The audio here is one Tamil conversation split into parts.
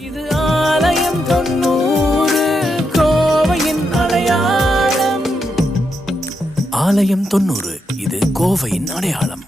இது ஆலயம் தொண்ணூறு கோவையின் அடையாளம். ஆலயம் தொண்ணூறு இது கோவையின் அடையாளம்.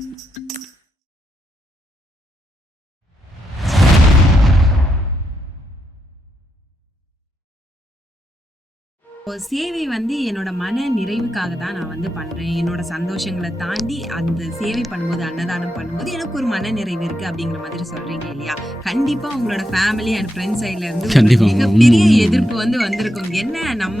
சேவை வந்து என்னோட மன நிறைவுக்காக தான் நான் வந்து பண்றேன். என்னோட சந்தோஷங்களை தாண்டி அந்த சேவை பண்ணும்போது அன்னதானம் பண்ணும்போது எனக்கு ஒரு மன நிறைவு இருக்கு அப்படிங்கிற மாதிரி சொல்றீங்க இல்லையா? கண்டிப்பா உங்களோட ஃபேமிலி அண்ட் ஃப்ரெண்ட்ஸ் சைட்ல இருந்து மிகப்பெரிய. எதிர்ப்பு வந்து வந்திருக்கும். என்ன நம்ம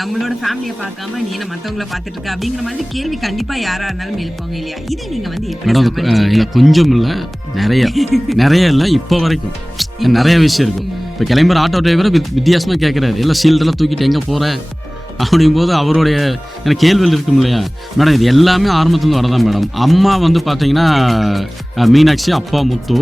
நம்மளோட ஃபேமிலியை பார்க்காம நீ என்ன மத்தவங்கள பார்த்துட்டு இருக்க அப்படிங்கிற மாதிரி கேள்வி கண்டிப்பா யாரா இருந்தாலும் எழுப்பாங்க இல்லையா? இதை நீங்க வந்து எப்படி இல்லை கொஞ்சம் இல்லை நிறைய. நிறைய இல்லை இப்போ வரைக்கும். நிறைய விஷயம் இருக்கும் இப்போ கிளம்புற ஆட்டோ டிரைவரை வித் வித்தியாசமாக கேட்குறாரு எல்லாம் சீல்டெல்லாம் தூக்கிட்டு எங்கே போகிற அப்படிங்கும்போது அவருடைய எனக்கு கேள்வியில் இருக்கும் இல்லையா? மேடம் இது எல்லாமே ஆரம்பத்துலேருந்து வரதான் மேடம். அம்மா வந்து பார்த்தீங்கன்னா மீனாட்சி அப்பா முத்து.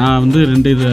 நான் வந்து ரெண்டு இது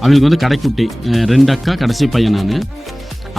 அவங்களுக்கு வந்து கடைக்குட்டி. ரெண்டு அக்கா கடைசி பையன் நான்.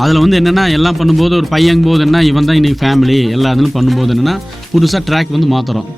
அதில் வந்து என்னென்னா எல்லாம் பண்ணும்போது ஒரு பையங்கும் போது என்ன இவன் தான் இன்றைக்கி ஃபேமிலி எல்லா இதுலையும் பண்ணும்போது என்னென்னா புதுசாக ட்ராக் வந்து மாற்றுறோம்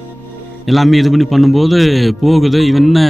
எல்லாமே இது பண்ணி பண்ணும்போது போகுது. இவன் என்ன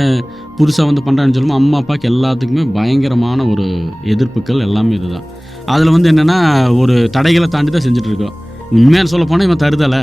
புதுசாக வந்து பண்ணுறான்னு சொல்லும்போது அம்மா அப்பாவுக்கு எல்லாத்துக்குமே பயங்கரமான ஒரு எதிர்ப்புகள் எல்லாமே இதுதான். அதில் வந்து என்னென்னா ஒரு தடைகளை தாண்டி தான் செஞ்சுட்டு இருக்கோம். உண்மையாக சொல்ல போனால் இவன் தருதலை.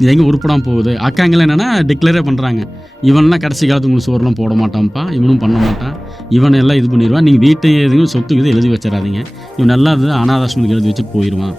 இது எங்கே உருப்படாமல் போகுது. அக்காங்களை என்னென்னா டிக்ளரே பண்ணுறாங்க இவன்லாம் கடைசி காலத்துக்கு உங்களுக்கு சோறுலாம் போட மாட்டான்ப்பா. இவனும் பண்ண மாட்டான். இவன் எல்லாம் இது பண்ணிடுவான். நீங்கள் வீட்டை எதுவும் சொத்துக்கு இது எழுதி வச்சிடாதீங்க. இவன் நல்லா இது அனாதாசிரமத்துக்கு எழுதி வச்சு போயிடுவான்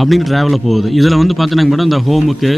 அப்படின்னு ட்ராவலில் போகுது. இதில் வந்து பார்த்தீங்கன்னா மேடம் இந்த ஹோமுக்கு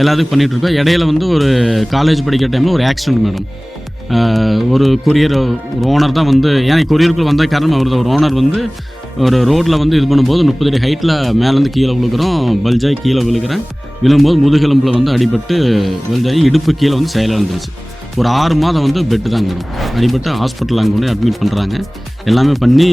எல்லாத்துக்கும் பண்ணிகிட்ருக்கோம் இடையில வந்து ஒரு காலேஜ் படிக்கிற டைமில் ஒரு ஆக்சிடென்ட் மேடம். ஒரு கொரியர் ஒரு ஓனர் தான் வந்து ஏன்னா கொரியருக்குள்ள வந்த காரணம் அவர் ஒரு ஓனர் வந்து ஒரு ரோட்டில் வந்து இது பண்ணும்போது முப்பது அடி ஹைட்டில் மேலேருந்து கீழே விழுக்கிறோம் பல்ஜாய் கீழே விழுகிறேன். விழும்போது முதுகெலும்பில் வந்து அடிபட்டு பல்ஜாய் இடுப்பு கீழே வந்து செயலிழந்துருச்சு. ஒரு ஆறு மாதம் வந்து பெட்டு தான் மேடம். அடிபட்டு ஹாஸ்பிட்டல் அங்கே கொண்டு அட்மிட் பண்ணுறாங்க எல்லாமே பண்ணி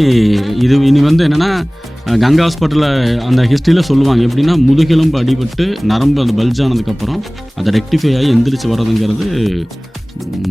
இது இனி வந்து என்னென்னா கங்கா ஹாஸ்பிட்டலில் அந்த ஹிஸ்ட்ரியில் சொல்லுவாங்க. எப்படின்னா முதுகெலும்பு அடிபட்டு நரம்பு அந்த பல்ஜ் ஆனதுக்கப்புறம் அதை ரெக்டிஃபை ஆகி எந்திரிச்சு வர்றதுங்கிறது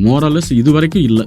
மோரலஸ் இது வரைக்கும் இல்லை.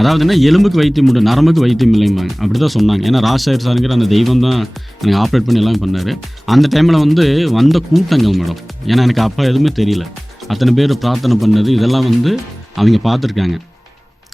அதாவது என்ன எலும்புக்கு வைத்தியம் உண்டு நரம்புக்கு வைத்தியம் இல்லைம்பாங்க. அப்படி தான் சொன்னாங்க. ஏன்னா ராஜசேகர் சாருங்கிற அந்த தெய்வம் தான் எனக்கு ஆப்ரேட் பண்ணி எல்லாம் பண்ணார். அந்த டைமில் வந்து வந்த கூட்டங்கள் மேடம். ஏன்னா எனக்கு அப்பா எதுவுமே தெரியல. அத்தனை பேர் பிரார்த்தனை பண்ணது இதெல்லாம் வந்து அவங்க பார்த்துருக்காங்க.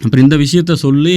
அப்புறம் இந்த விஷயத்த சொல்லி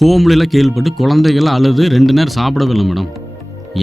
ஹோம்லலாம் கேள்விப்பட்டு குழந்தைகள் அழுது ரெண்டு நேரம் சாப்பிடவே இல்லை மேடம்.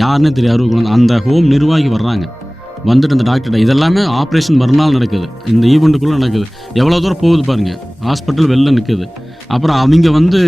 யாருன்னே தெரியாது குழந்தை. அந்த ஹோம் நிர்வாகி வர்றாங்க. வந்துட்டு அந்த டாக்டர்கிட்ட இதெல்லாமே ஆப்ரேஷன் மறுநாள் நடக்குது. இந்த ஈவெண்ட்டுக்குள்ளே நடக்குது. எவ்வளோ தூரம் போகுது பாருங்கள் ஹாஸ்பிட்டல் வெளில நிற்குது அப்புறம் அவங்க வந்து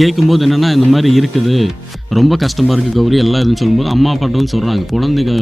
கேட்கும்போது என்னென்னா இந்த மாதிரி இருக்குது. ரொம்ப கஷ்டமாக இருக்குது கௌரி எல்லாம் இதுன்னு சொல்லும்போது அம்மா அப்பாட்ட வந்து சொல்கிறாங்க குழந்தைங்க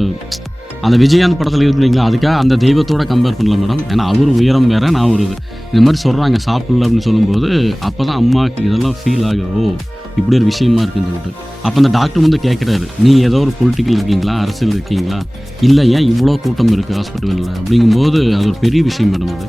அந்த விஜயாந்த் படத்தில் இது பண்ணீங்களா? அதுக்காக அந்த தெய்வத்தோட கம்பேர் பண்ணல மேடம் ஏன்னா அவர் உயரம் வேற நான் ஒரு இந்த மாதிரி சொல்கிறாங்க சாப்பிடல அப்படின்னு சொல்லும்போது அப்போ தான் அம்மாவுக்கு இதெல்லாம் ஃபீல் ஆகுதோ. ஓ இப்படி ஒரு விஷயமா இருக்குன்னு சொல்லிட்டு. அப்போ அந்த டாக்டர் வந்து கேட்குறாரு நீ ஏதோ ஒரு பொலிட்டிக்கல் இருக்கீங்களா? அரசியல் இருக்கீங்களா? இல்லை ஏன் இவ்வளோ கூட்டம் இருக்குது ஹாஸ்பிட்டலில் அப்படிங்கும்போது அது ஒரு பெரிய விஷயம் மேடம் அது.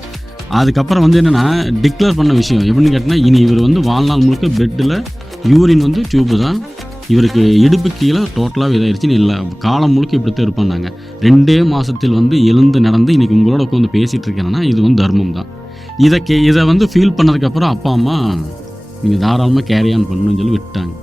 அதுக்கப்புறம் வந்து என்னென்னா டிக்ளேர் பண்ண விஷயம். எப்படின்னு கேட்டிங்கன்னா இனி இவர் வந்து வாழ்நாள் முழுக்க பெட்டில் யூரின் வந்து டியூப்பு தான் இவருக்கு இடுப்பு கீழே டோட்டலாக இதாயிருச்சுன்னு இல்லை காலம் முழுக்க இப்படித்தான் இருப்பாங்க ரெண்டே மாதத்தில் வந்து எழுந்து நடந்து இன்றைக்கி உங்களோட உட்காந்து பேசிகிட்டு இருக்கேன்னா இது வந்து தர்மம் தான். இதை கே இதை வந்து ஃபீல் பண்ணதுக்கப்புறம் அப்பா அம்மா நீங்கள் தாராளமாக கேரி ஆன் பண்ணணும்னு சொல்லி விட்டாங்க.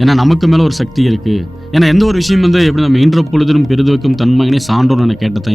ஏன்னா நமக்கு மேலே ஒரு சக்தி இருக்குது ஏன்னா எந்த ஒரு விஷயம் வந்து எப்படி நம்ம இன்ற பொழுதிலும் பெரிது வைக்கும் தன்மையினே சான்றோர் என்ன கேட்ட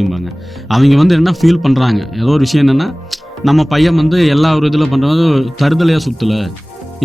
அவங்க வந்து என்ன ஃபீல் பண்ணுறாங்க ஏதோ ஒரு விஷயம் என்னென்னா நம்ம பையன் வந்து எல்லா ஒரு இதில் பண்ணுறது தருதலையாக சுற்றலை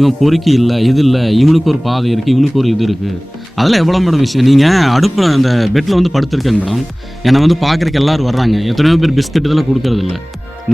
இவன் பொறுக்கி இல்லை இது இல்லை இவனுக்கு ஒரு பாதை இருக்குது இவனுக்கு ஒரு இது இருக்குது அதெல்லாம் எவ்வளோ மேடம் விஷயம்? நீங்கள் அடுப்பில் அந்த பெட்டில் வந்து படுத்திருக்கேங்க மேடம் என்னை வந்து பார்க்குறக்கு எல்லாரும் வர்றாங்க. எத்தனையோ பேர் பிஸ்கட் இதெல்லாம் கொடுக்கறது இல்லை.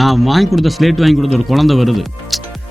நான் வாங்கி கொடுத்த ஸ்லேட் வாங்கி கொடுத்த ஒரு குழந்தை வருது.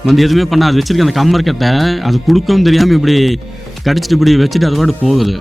வந்து எதுவுமே பண்ண அது வச்சுருக்க அந்த கம்மர்க்கட்டை அது கொடுக்கவும் தெரியாமல் இப்படி கடிச்சிட்டு இப்படி வச்சுட்டு அதோட போகுது.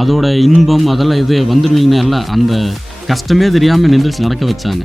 அதோட இன்பம் அதெல்லாம் இது வந்துடுவீங்கன்னா எல்லாம் அந்த கஷ்டமே தெரியாமல் நெந்திரிச்சு நடக்க வச்சாங்க.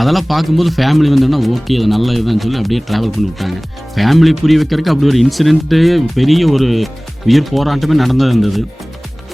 அதெல்லாம் பார்க்கும்போது ஃபேமிலி வந்தோன்னா ஓகே அது நல்ல இதுதான் சொல்லி அப்படியே ட்ராவல் பண்ணி விட்டாங்க. ஃபேமிலி புரிய வைக்கிறதுக்கு அப்படி ஒரு இன்சிடென்ட்டு பெரிய ஒரு உயிர் போராட்டமே நடந்தது இருந்தது.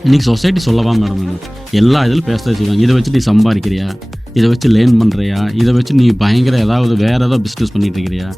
இன்றைக்கி சொசைட்டி சொல்லவா மேடம் எல்லா இதிலும் பேச செய்வாங்க. இதை வச்சு நீ சம்பாதிக்கிறியா? இதை வச்சு லேர்ன் பண்ணுறியா இதை வச்சு நீ பயங்கர ஏதாவது வேறு ஏதாவது பிஸ்னஸ் பண்ணிகிட்ருக்கிறியா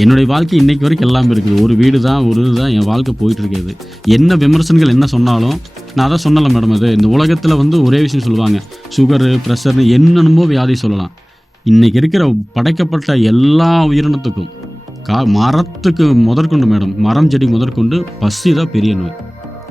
என்னுடைய வாழ்க்கை இன்றைக்கு வரைக்கும் எல்லாமே இருக்குது. ஒரு வீடு தான் ஒரு இது தான் என் வாழ்க்கை போயிட்டு இருக்குது. என்ன விமர்சனங்கள் என்ன சொன்னாலும் நான் அதான் சொன்னல மேடம் அது இந்த உலகத்தில் வந்து ஒரே விஷயம் சொல்லுவாங்க. சுகரு ப்ரெஷர்னு என்னென்னமோ வியாதி சொல்லலாம். இன்னைக்கு இருக்கிற படைக்கப்பட்ட எல்லா உயிரினத்துக்கும் கா மரத்துக்கு முதற்கொண்டு மேடம் மரம் செடி முதற்கொண்டு பசி தான் பெரிய நோய்.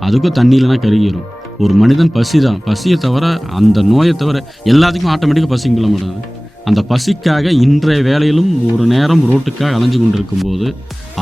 அதுக்கும் தண்ணி கருகிடும் ஒரு மனிதன் பசி தான். பசியை தவிர அந்த நோயை தவிர எல்லாத்துக்கும் ஆட்டோமேட்டிக்காக பசிங்கல மேடம் அந்த பசிக்காக இன்றைய வேலையிலும் ஒரு நேரம் ரோட்டுக்காக அலைஞ்சு கொண்டிருக்கும் போது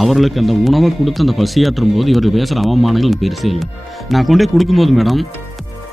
அவர்களுக்கு அந்த உணவை கொடுத்து அந்த பசியாற்றும் போது இவர் பேசுகிற அவமானங்கள் பெருசே இல்லை. நான் கொண்டே கொடுக்கும்போது மேடம்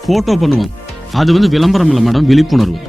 ஃபோட்டோ பண்ணுவோம். அது வந்து விளம்பரம் இல்லை மேடம் விழிப்புணர்வு.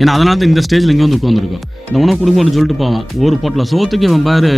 ஏன்னா அதனால தான் இந்த ஸ்டேஜில் இங்கே வந்து உட்காந்துருக்கோம் இந்த உணவு கொடுங்கன்னு சொல்லிட்டு போவான். ஒரு போட்டில் சோத்துக்கு இவன் பாரு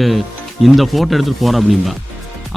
இந்த ஃபோட்டோ எடுத்துகிட்டு போகிறான் அப்படின்பா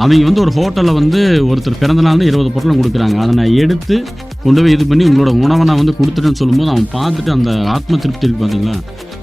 அவங்க வந்து ஒரு ஹோட்டலில் வந்து ஒருத்தர் பிறந்த நாள்னு இருபது பொட்டலம் கொடுக்குறாங்க. அதை நான் எடுத்து கொண்டு போய் இது பண்ணி உங்களோட உணவை நான் வந்து கொடுத்துட்டேன்னு சொல்லும்போது அவன் பார்த்துட்டு அந்த ஆத்ம திருப்தி இருக்கு பார்த்தீங்களா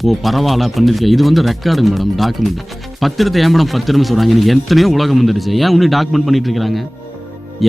ஓ பரவாயில்ல பண்ணியிருக்கேன் இது வந்து ரெக்கார்டுங்க மேடம் டாக்குமெண்ட் பத்திரத்தை ஏன் மேடம் பத்திரம்னு சொல்கிறாங்க எனக்கு எத்தனையோ உலகம் வந்துடுச்சு. ஏன் இன்னும் டாக்குமெண்ட் பண்ணிட்டு இருக்கிறாங்க?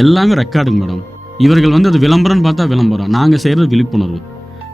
எல்லாமே ரெக்கார்டுங்க மேடம் இவர்கள் வந்து அது விளம்பரம்னு பார்த்தா விளம்பரம். நாங்கள் செய்கிறது விழிப்புணர்வு.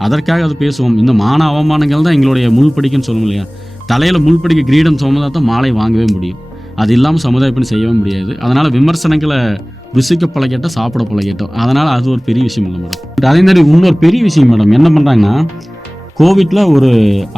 அதற்காக அது பேசுவோம். இந்த மான அவமானங்கள் தான் எங்களுடைய முள்படிக்குன்னு சொல்லுவோம் இல்லையா? தலையில் முள்படிக்க கிரீடம் சுமந்தா தான் மாலை வாங்கவே முடியும். அது இல்லாமல் சமுதாயம் பண்ணி செய்யவே முடியாது. அதனால் விமர்சனங்களை ருசிக்க பழகிட்டோம் சாப்பிட பழகிட்டோம். அதனால் அது ஒரு பெரிய விஷயம் இல்லை மேடம் அதே மாதிரி இன்னொரு பெரிய விஷயம் மேடம் என்ன பண்ணுறாங்கன்னா கோவிட்டில் ஒரு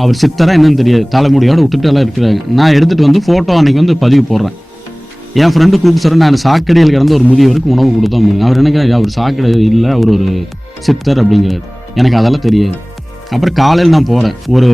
அவர் சித்தராக என்னன்னு தெரியாது. தலைமுடியோடு விட்டுட்டு எல்லாம் இருக்கிறாங்க நான் எடுத்துகிட்டு வந்து ஃபோட்டோ அன்னைக்கு வந்து பதிவு போடுறேன். என் ஃப்ரெண்டு கூப்பிட்டு நான் சாக்கடையில் கிடந்த ஒரு முதியவருக்கு உணவு கொடுத்தோம். அவர் என்ன அவர் சாக்கடை இல்லை அவர் ஒரு சித்தர் அப்படிங்கிறார். எனக்கு அதெல்லாம் தெரியாது. அப்புறம் காலையில் நான் போகிறேன் ஒரு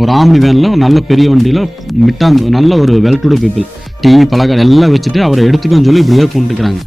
ஒரு ஆம்னி வேனில் நல்ல பெரிய வண்டியில் மிட்டாம் நல்ல ஒரு வெல் டு பீப்புள் டீ பலகாரம் எல்லாம் வச்சுட்டு அவரை எடுத்துக்கோன்னு சொல்லி இப்படியே கொண்டுக்கிறாங்க.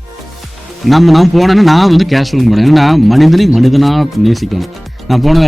நம்ம நான் போனேன்னா நான் வந்து கேஷுவல் போனேன் ஏன்னா மனிதனை மனிதனாக நேசிக்கணும். நான் போன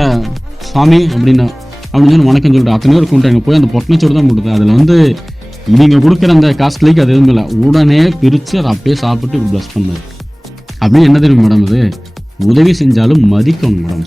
சாமி அப்படின்னு அப்படின்னு சொல்லி வணக்கம் சொல்லிட்டு அத்தனை பேர் கொண்டாங்க போய் அந்த பொட்டனச்சோடு தான் கொடுத்தேன் அதில் வந்து நீங்கள் கொடுக்குற அந்த காஸ்ட்லிக்கு அது எதுவும் இல்லை. உடனே பிரித்து அதை அப்படியே சாப்பிட்டு இப்படி ப்ளஸ் பண்ணார். அப்படின்னு என்ன தெரியும் மேடம் அது உதவி செஞ்சாலும் மதிக்கணும் மேடம்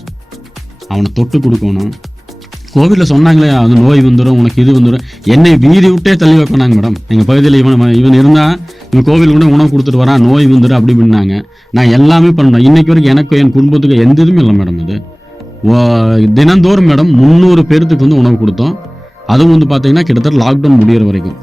அவனை தொட்டு கொடுக்கணும். கோவிலில் சொன்னாங்களே அது நோய் வந்துடும் உனக்கு இது வந்துடும் என்னை வீதி விட்டே தள்ளி வைக்கணாங்க மேடம். எங்கள் பகுதியில் இவன் இவன் இருந்தால் இவன் கோவில் கூட உணவு கொடுத்துட்டு வரான் நோய் வந்துடும் அப்படி பண்ணாங்க நான் எல்லாமே பண்ணேன் இன்னைக்கு வரைக்கும் எனக்கு என் குடும்பத்துக்கு எந்த இதுவுமே இல்லை மேடம் இது. ஓ- தினந்தோறும் மேடம் முந்நூறு பேர்த்துக்கு வந்து உணவு கொடுத்தோம். அதுவும் வந்து பார்த்தீங்கன்னா கிட்டத்தட்ட லாக்டவுன் முடியிற வரைக்கும்.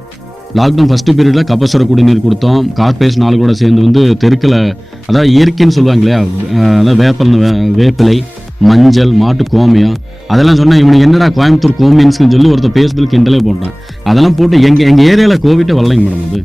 லாக்டவுன் ஃபஸ்ட்டு பீரியட்ல கபசுர குடிநீர் கொடுத்தோம். கார்பரேஷன் ஆளுகளோட கூட சேர்ந்து வந்து தெருக்கில். அதாவது இயற்கைன்னு சொல்லுவாங்க இல்லையா? அதாவது வேப்பல் வே- வேப்பிலை மஞ்சள் மாட்டு கோமியம். அதெல்லாம் சொன்னால் இவனுக்கு என்னடா கோயம்புத்தூர் கோமியன்ஸ்னு சொல்லி ஒருத்தர் பேஸ்புக் கிண்டலே போட்டான். அதெல்லாம் போட்டு எங்கள் எங்கள் ஏரியாவில் கோவிட்டே வரலைங்க மேடம் அது.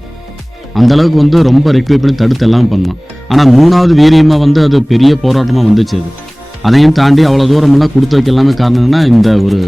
அந்த அளவுக்கு வந்து ரொம்ப ரெக்டிஃபை பண்ணி தடுத்து எல்லாம் பண்ணோம். ஆனால் மூணாவது வீரியமாக வந்து அது பெரிய போராட்டமாக வந்துச்சு அது. அதையும் தாண்டி அவ்வளோ தூரமெல்லாம் கொடுத்து வைக்க எல்லாமே காரணம் என்னன்னா இந்த ஒரு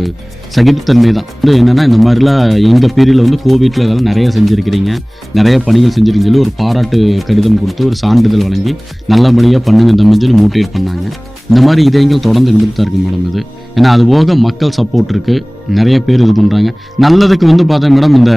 சகிப்புத்தன்மை தான். வந்து என்னன்னா இந்த மாதிரிலாம் எங்கள் பீரியடில் வந்து கோவிட்டில் இதெல்லாம் நிறைய செஞ்சுருக்கிறீங்க. நிறைய பணிகள் செஞ்சுருக்கீங்கன்னு சொல்லி ஒரு பாராட்டு கடிதம் கொடுத்து ஒரு சான்றிதழ் வழங்கி நல்லபடியாக பண்ணுங்க தம்பின்னு சொல்லி மோட்டிவேட் பண்ணாங்க. இந்த மாதிரி இதயங்கள் தொடர்ந்து இருந்துட்டு தான் இருக்கு மேடம் இது. ஏன்னா அது போக மக்கள் சப்போர்ட் இருக்குது நிறைய பேர் இது பண்ணுறாங்க நல்லதுக்கு வந்து பார்த்தா மேடம் இந்த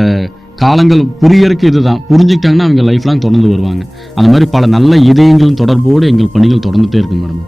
காலங்கள் புரியறதுக்கு இதுதான். புரிஞ்சுக்கிட்டாங்கன்னா அவங்க லைஃப் லாங் தொடர்ந்து வருவாங்க. அந்த மாதிரி பல நல்ல இதயங்களும் தொடர்போடு எங்கள் பணிகள் தொடர்ந்துட்டே இருக்கு மேடம்.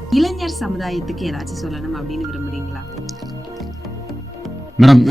சமுதாயத்துக்கு ஏதாச்சும் சொல்லணும் அப்படின்னு விரும்புறீங்களா? மேடம்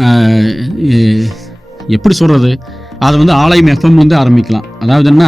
எப்படி சொல்கிறது அதை வந்து ஆலயம் எஃப்எம் வந்து ஆரம்பிக்கலாம். அதாவது என்ன?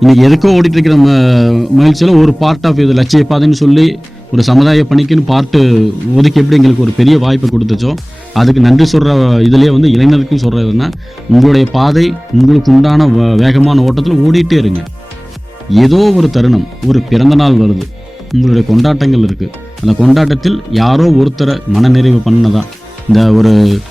இன்னைக்கு எதுக்கோ ஓடிட்டு இருக்கிற மகிழ்ச்சியில் முயற்சியில் ஒரு பார்ட் ஆஃப் இது லட்சிய பாதைன்னு சொல்லி ஒரு சமுதாய பணிக்குன்னு பார்ட்டு ஒதுக்கி எப்படி எங்களுக்கு ஒரு பெரிய வாய்ப்பை கொடுத்துச்சோ அதுக்கு நன்றி சொல்கிற இதுலேயே வந்து இளைஞருக்கும் சொல்கிறதுன்னா உங்களுடைய பாதை உங்களுக்கு உண்டான வ- வேகமான ஓட்டத்தில் ஓடிட்டே இருங்க. ஏதோ ஒரு தருணம் ஒரு பிறந்த நாள் வருது. உங்களுடைய கொண்டாட்டங்கள் இருக்குது அந்த கொண்டாட்டத்தில் யாரோ ஒருத்தரை மனநிறைவு பண்ணதான் இந்த ஒரு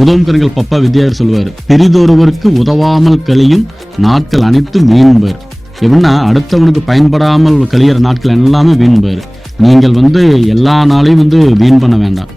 உதவும் கருங்கள் பப்பா வித்யாவர் சொல்லுவார் பெரிதொருவருக்கு உதவாமல் கழியும் நாட்கள் அனைத்தும் வீண்பர். எப்படின்னா அடுத்தவனுக்கு பயன்படாமல் கழியிற நாட்கள் எல்லாமே வீண்பர். நீங்கள் வந்து எல்லா நாளையும் வந்து வீண் பண்ண வேண்டாம்.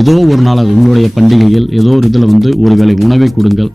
ஏதோ ஒரு நாள் அது உங்களுடைய பண்டிகைகள் ஏதோ ஒரு இதில் வந்து ஒரு வேளை உணவை கொடுங்கள்.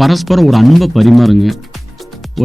பரஸ்பரம் ஒரு அன்பை பரிமாறுங்க.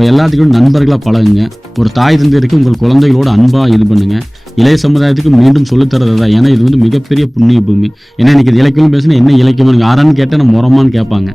எல்லாத்துக்கும் நண்பர்களாக பழகுங்க. ஒரு தாய் தந்தையருக்கு உங்கள் குழந்தைகளோட அன்பாக இது பண்ணுங்க. இளைய சமுதாயத்துக்கு மீண்டும் சொல்லித்தரது தான். ஏன்னா இது வந்து மிகப்பெரிய புண்ணிய பூமி. ஏன்னா இன்னைக்கு இது இலக்கியம் பேசினா என்ன இலக்கியம் யாரான்னு கேட்டால் நம்ம முறமான்னு கேட்பாங்க.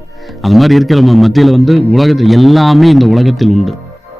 அது மாதிரி இருக்கிற மத்தியில் வந்து உலகத்தில் எல்லாமே இந்த உலகத்தில் உண்டு.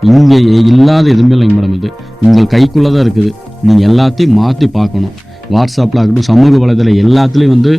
இங்கே இல்லாத எதுவுமே இல்லைங்க மேடம் இது. உங்கள் கைக்குள்ளே தான் இருக்குது. நீங்கள் எல்லாத்தையும் மாற்றி பார்க்கணும். வாட்ஸ்அப்பில் ஆகட்டும் சமூக வலைதளம் எல்லாத்துலேயும் வந்து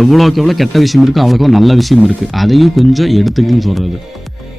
எவ்வளோக்கு எவ்வளோ கெட்ட விஷயம் இருக்கோ அவ்வளோக்கோ நல்ல விஷயம் இருக்குது அதையும் கொஞ்சம் எடுத்துக்குன்னு சொல்கிறது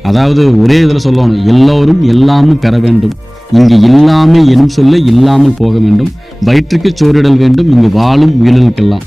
அதாவது ஒரே இதில் சொல்லணும் எல்லோரும் எல்லாமும் பெற வேண்டும். இங்கு இல்லாமை எனும் சொல்ல இல்லாமல் போக வேண்டும். வயிற்றுக்கு சோறிடல் வேண்டும் இங்கு வாழும் உயிர்களுக்கெல்லாம்.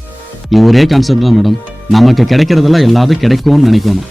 இது ஒரே கான்செப்ட் தான் மேடம் நமக்கு கிடைக்கிறதெல்லாம் எல்லாத்துக்கும் கிடைக்கும்னு நினைக்கணும்.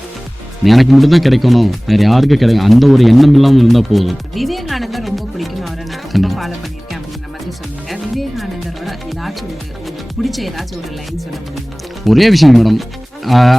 எனக்கு மட்டும்தான் கிடைக்கணும். வேற யாருக்கு கிடைக்கும் அந்த ஒரு எண்ணம் இல்லாமல் இருந்தால் போதும். விவேகானந்தர் ரொம்ப பிடிக்கும். அவரை நான் ரொம்ப ஃபாலோ பண்ணியிருக்கேன் அப்படிங்கிற மாதிரி சொன்னீங்க. விவேகானந்தரோட ஏதாச்சும் ஒரு பிடிச்ச ஏதாச்சும் ஒரு லைன் சொல்ல முடியுமா? ஒரே விஷயம் மேடம்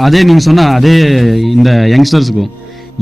அதே நீங்கள் சொன்ன அதே இந்த யங்ஸ்டர்ஸுக்கும்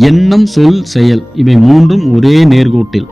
எண்ணம் சொல் செயல் இவை மூன்றும் ஒரே நேர்கோட்டில்.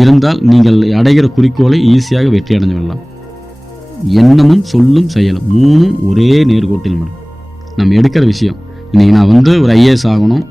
இருந்தால் நீங்கள் அடைகிற குறிக்கோளை ஈஸியாக வெற்றி அடைஞ்சு விடலாம் எண்ணமும் சொல்லும் செயலும் மூணும் ஒரே நேர்கோட்டில் மேடம் நம்ம எடுக்கிற விஷயம் இன்னைக்கு நான் வந்து ஒரு ஐஏஎஸ் ஆகணும்.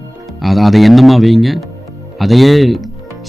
அதை அதை எண்ணமாக வைங்க. அதையே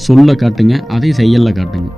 சொல்ல காட்டுங்க அதையும் செயலில் காட்டுங்க.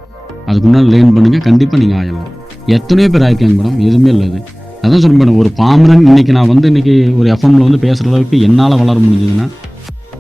அதுக்கு முன்னால் லேர்ன் பண்ணுங்கள் கண்டிப்பாக நீங்கள் ஆகலாம் எத்தனையோ பேர் ஆயிருக்காங்க மேடம் எதுவுமே இல்லை அது. அதான் சொல்ல மேடம் ஒரு பாமரன் இன்னைக்கு நான் வந்து இன்றைக்கி ஒரு எஃப்எம்மில் வந்து பேசுகிற அளவுக்கு என்னால் வளர முடிஞ்சதுன்னா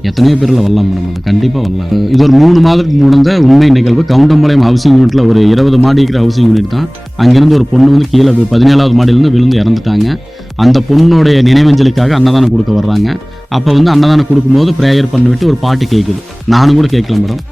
எத்தனையோ பேரில் வரலாம் மேடம் அது. கண்டிப்பாக வரலாம். இது ஒரு மூணு மாதத்துக்கு முடந்த உண்மை நிகழ்வு. கவுண்டம்பாளையம் ஹவுசிங் யூனிட்டில் ஒரு இருபது மாடி இருக்கிற ஹவுசிங் யூனிட் தான். அங்கேருந்து ஒரு பொண்ணு வந்து கீழே பதினேழாவது மாடியிலேருந்து விழுந்து இறந்துட்டாங்க. அந்த பொண்ணுடைய நினைவஞ்சலுக்காக அன்னதானம் கொடுக்க வர்றாங்க. அப்போ வந்து அன்னதானம் கொடுக்கும்போது ப்ரேயர் பண்ணிவிட்டு ஒரு பாட்டு கேட்குது நானும் கூட கேட்கல மேடம்.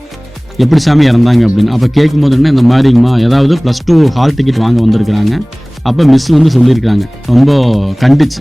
எப்படி சாமி இறந்தாங்க அப்படின்னு. அப்போ கேட்கும்போது என்ன இந்த மாதிரிங்கம்மா ஏதாவது ப்ளஸ் டூ ஹால் டிக்கெட் வாங்க வந்திருக்கிறாங்க. அப்போ மிஸ் வந்து சொல்லியிருக்கிறாங்க. ரொம்ப கண்டிச்சு.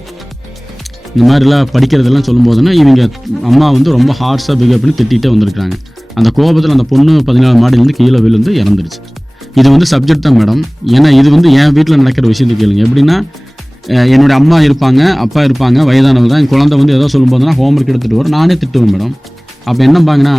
இந்த மாதிரிலாம் படிக்கிறதெல்லாம் சொல்லும்போதுன்னா இவங்க அம்மா வந்து ரொம்ப ஹார்ஷாக பிஹேவ் பண்ணி திட்டிகிட்டே வந்திருக்காங்க அந்த கோபத்தில் அந்த பொண்ணு பதினாலு மாடிலேருந்து கீழே விழுந்து இறந்துருச்சு இது வந்து சப்ஜெக்ட் தான் மேடம் ஏன்னா இது வந்து என் வீட்டில் நடக்கிற விஷயத்தை கேளுங்க. எப்படின்னா என்னுடைய அம்மா இருப்பாங்க அப்பா இருப்பாங்க வயதானவங்க தான். என் குழந்தை வந்து ஏதோ சொல்லும்போதுனா ஹோம்ஒர்க் எடுத்துகிட்டு வரும். நானே திட்டுவேன் மேடம் அப்போ என்ன பாங்கன்னா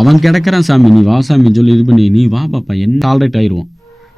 அவன் கிடக்கிறான் சாமி. நீ வா சாமி. சொல்லி இது பண்ணி. நீ வா பாப்பா. என்ன டாலரேட் ஆயிடுவோம்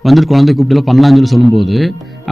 வந்துட்டு குழந்தை கூப்பிட்டு பண்ணலாம்னு சொல்லி சொல்லும்போது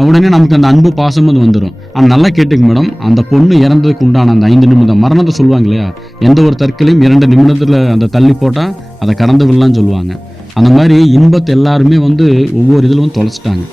உடனே நமக்கு அந்த அன்பு பாசம் வந்து வந்துடும் ஆனால் நல்லா கேட்டுங்க மேடம். அந்த பொண்ணு இறந்ததுக்கு உண்டான அந்த ஐந்து நிமிடம் மரணத்தை சொல்லுவாங்க இல்லையா? எந்த ஒரு தற்கொலையும் இரண்டு நிமிடத்தில் அந்த தள்ளி போட்டால் அதை கடந்து விடலாம்னு சொல்லுவாங்க. அந்த மாதிரி இன்பத்தை எல்லாருமே வந்து ஒவ்வொரு இதிலும் தொலைச்சிட்டாங்க.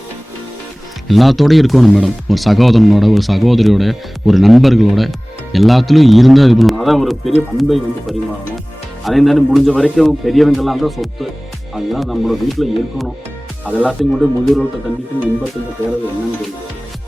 எல்லாத்தோடையும் இருக்கணும் மேடம். ஒரு சகோதரனோட ஒரு சகோதரியோட ஒரு நண்பர்களோட எல்லாத்துலேயும் இருந்தால் இது பண்ணணும். அதான் ஒரு பெரிய பண்பை வந்து பரிமாறணும். அதே மாதிரி முடிஞ்ச வரைக்கும் பெரியவங்கெல்லாம் தான் சொத்து. அதுதான் நம்மளோட வீட்டில் இருக்கணும். அது எல்லாத்தையும் கொண்டு முதியோர்கள்ட்ட கண்டிப்பாக இன்பத்தில் தேவை என்னன்னு தெரியல.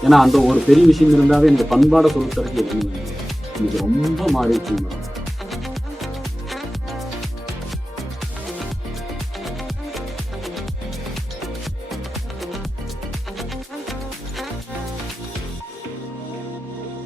ஏன்னா அந்த ஒரு பெரிய விஷயம் இருந்தாவே எனக்கு பண்பாடை சொல்லுறதுக்கு எதுவும் இன்னைக்கு ரொம்ப மாறிடுச்சு